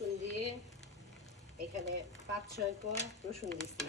রসুন দিয়ে এখানে পাঁচ, ছয় কোয়া রসুন দিচ্ছি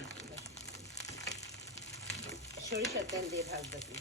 সরিষার তেল দিয়ে ভাজতেছি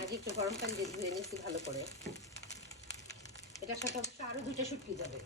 আগে একটু গরম পানি দিয়ে ধুয়ে নিচ্ছি ভালো করে। এটার সাথে অবশ্য আরও দুইটা শুটকি যাবে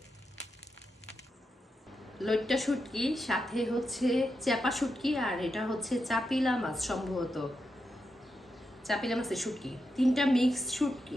লইট্টা শুটকি, সাথে হচ্ছে চাপা শুটকি, আর এটা হচ্ছে চাপিলা মাছ সম্ভবত। চাপিলা মাছের শুটকি। তিনটা মিক্স শুটকি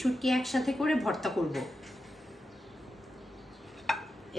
শুটকি একসাথে করে ভর্তা করব।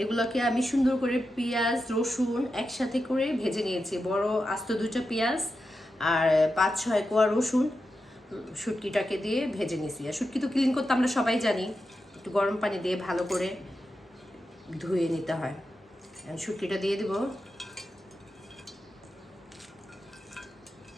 এগুলোকে আমি সুন্দর করে পেঁয়াজ, রসুন একসাথে করে ভেজে নিয়েছি। বড় আস্ত দুইটা পেঁয়াজ আর পাঁচ, ছয় কোয়া রসুন শুটকিটাকে দিয়ে ভেজে নিয়েছি। আর শুটকি তো ক্লিন করতে আমরা সবাই জানি, একটু গরম পানি দিয়ে ভালো করে ধুয়ে নিতে হয়। শুটকিটা দিয়ে দিব।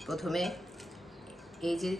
প্রথমে এই যে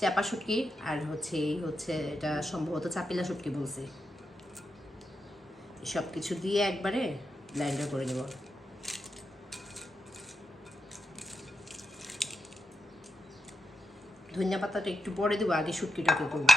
চাপা শুটকি আর হচ্ছে এই হচ্ছে এটা সম্ভবত চাপিলা শুটকি বলছে। সব কিছু দিয়ে একবারে ব্লেন্ডার করে নেব। ধনিয়া পাতাটা একটু পরে দেবো, আগে শুটকিটাকে করব।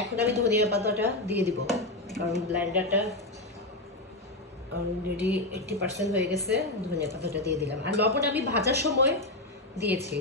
এখন আমি ধনিয়া পাতাটা দিয়ে দিব, কারণ ব্লেন্ডারটা অলরেডি এইটটি পার্সেন্ট হয়ে গেছে, ধনিয়া পাতাটা দিয়ে দিলাম। আর লবণ আমি ভাজার সময় দিয়েছি।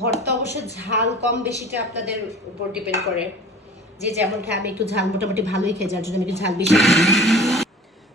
ভর্তা অবশ্য ঝাল কম বেশিটা আপনাদের উপর ডিপেন্ড করে। যে যেমন খায়, আমি একটু ঝাল মোটামুটি ভালোই খাই যার জন্য আমি একটু ঝাল বেশি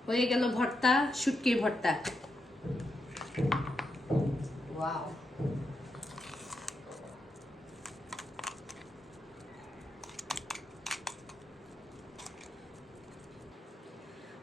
হয়ে গেল ভর্তা, শুটকির ভর্তা।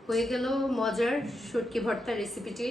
হয়ে গেল মজার শুটকি ভর্তা রেসিপিটি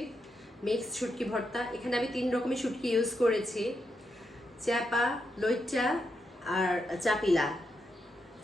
মিক্স শুটকি ভর্তা। এখানে আমি তিন রকমের শুটকি ইউজ করেছি। চাপা লইচা আর চাপিলা।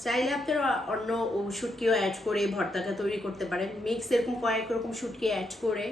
চাইলে আপনারা অন্য শুটকিও অ্যাড করে ভর্তাটা তৈরি করতে পারেন। মিক্স এরকম কয়েক রকম শুটকি অ্যাড করে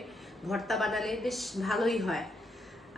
ভর্তা বানালে বেশ ভালোই হয়।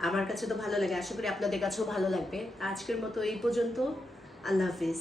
আমার কাছে তো ভালো লাগে। আশা করি আপনাদের কাছেও ভালো লাগবে। আজকের মতো এই পর্যন্ত। আল্লাহ হাফিজ।